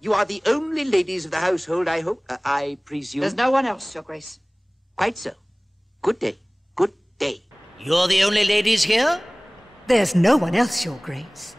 You are the only ladies of the household, I hope. Uh, I presume. There's no one else, Your Grace. Quite so. Good day. Good day. You're the only ladies here? There's no one else, Your Grace.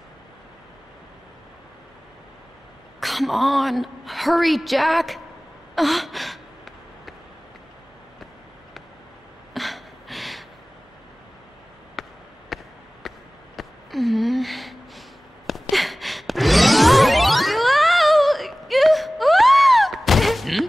Come on. Hurry, Jaq. Uh. Mm. Hmm?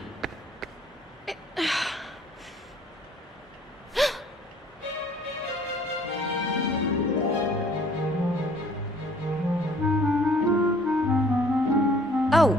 Oh,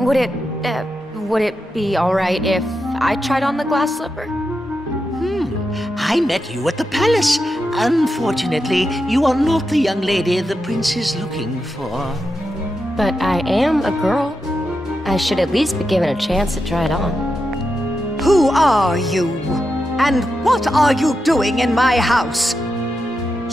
would it, uh, would it be alright if I tried on the glass slipper? Hmm. I met you at the palace. Unfortunately, you are not the young lady the prince is looking for. But I am a girl. I should at least be given a chance to try it on. Who are you? And what are you doing in my house?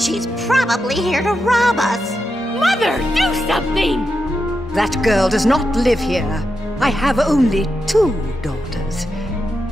She's probably here to rob us. Mother, do something! That girl does not live here. I have only two daughters.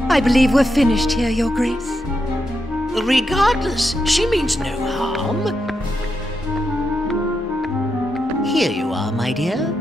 I believe we're finished here, Your Grace. Regardless, she means no harm. Here you are, my dear.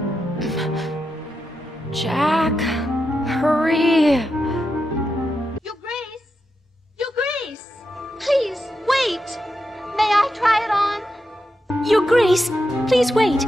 Jaq, hurry. Your Grace! Your Grace! Please, wait! May I try it on? Your Grace, please wait.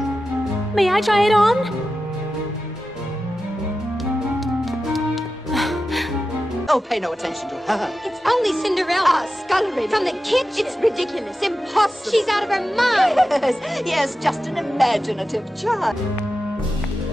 May I try it on? Oh, pay no attention to her. It's only Cinderella. Ah, scullery. From the kitchen. It's ridiculous, impossible. She's out of her mind. Yes, yes, just an imaginative child.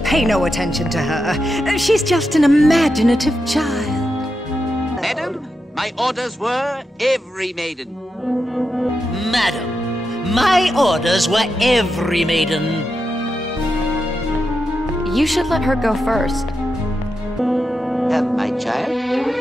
Pay no attention to her. She's just an imaginative child. Madam, my orders were every maiden. Madam, my orders were every maiden. You should let her go first. Uh, my child?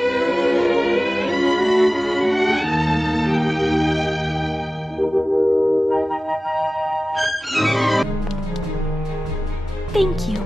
Thank you.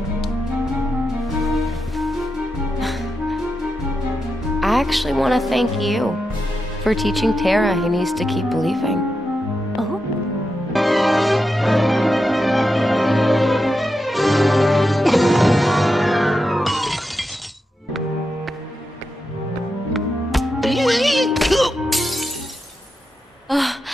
I actually want to thank you for teaching Tara he needs to keep believing. Oh?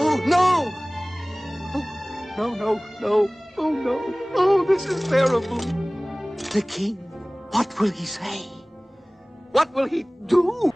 Oh, no! Oh, no, no, no. No. This is terrible. The king, what will he say? What will he do?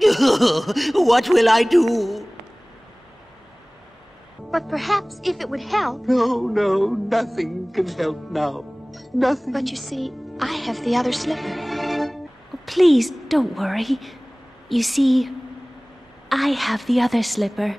what will I do? But perhaps if it would help. No, no, nothing can help now. Nothing. But you see, I have the other slipper. Oh, Please, don't worry. You see, I have the other slipper.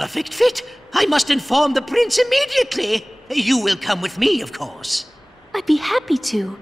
Perfect fit. I must inform the prince immediately. You will come with me, of course. I'd be happy to.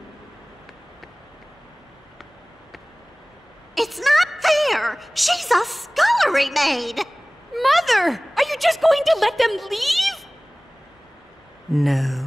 It's not fair. She's a scullery maid. Mother! Are you just going to let them leave? No.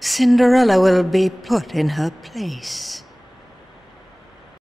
Cinderella will be put in her place.